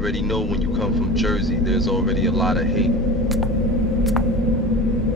already know when you come from Jersey, there's already a lot of hate.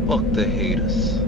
Fuck the haters.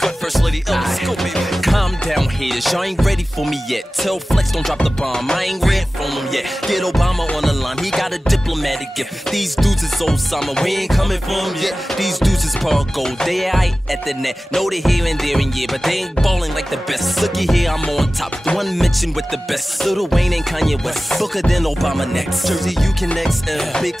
First lady, go, baby. Calm down, haters. Y'all ain't ready for me yet. Tell Flex don't drop the bomb. I ain't ready from him yet. Get Obama on the line. He got a diplomatic gift. These dudes is Osama. We ain't coming for him yet. These dudes is Paul Gold. They aight at the net. Know they here and there and yeah, but they ain't balling like the best. Looky here, I'm on top. The one mentioned with the best. Lil Wayne and Kanye West. Booker than Obama next. Jersey, you can next. Big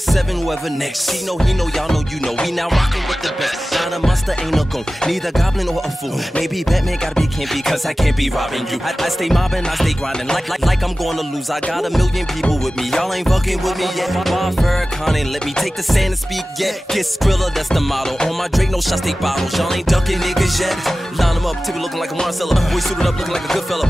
Seven, whoever next. She know, he know, y'all know, you know. We now rocking with the best. Not a monster, ain't no goon. Neither goblin or a fool. Maybe Batman gotta be campy, cause I can't be robbing you. I, I stay mobbing, I stay grinding, like, like, like I'm gonna lose. I got a million people with me, y'all ain't fucking with me yet. My Farrakhan let me take the sand and speak yet. Get Skrilla, that's the motto. On my Drake, no shots, take bottles. Y'all ain't ducking niggas yet. Line them up, Tippy looking like a Marcella. Boy suited up, looking like a good fella.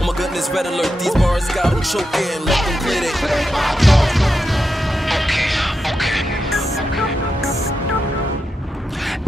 Oh my goodness, red alert. These bars got them choking, let them clear it.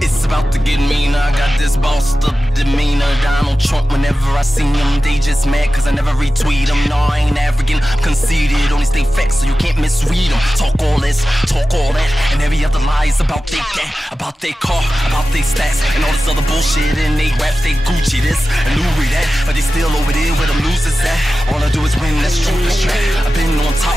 It's about to get mean. I got this bossed up demeanor. Donald Trump, whenever I see him, they just mad cause I never retweet him. No, I ain't arrogant, conceited. Only stay facts so you can't misread them. Talk all this, talk all that, and every other lie is about they that, about they car, about they stats, and all this other bullshit. And they raps, they Gucci this and Louis that, but they still over there where them losers at. All I do is win, that's true, that's trap. I've been on top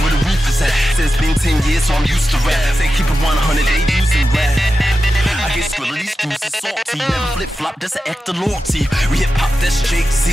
where the roof is at. Since been 10 years, so I'm used to rap. Say keep it 100, they using rap. I get Skrilla, these dudes is salty. Never flip flop, that's an act of loyalty. We hip hop, that's Jay-Z.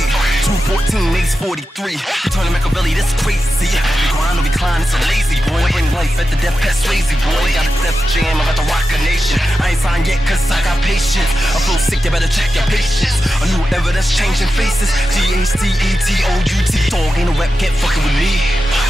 214 makes 43. We turn to Machiavelli, that's crazy. We grind or recline, it's a lazy boy. Bring life at the death pet Swayze boy. Got a Def Jam, I'm about to rock a nation. I ain't signed yet, cause I got patience. I feel sick, you better check your patience. A new that's changing faces. G H T E T O U T. Dog ain't a rap, get fucking with me.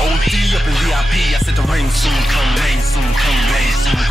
OD up in VIP, I said the rain soon come, rain soon come, rain soon.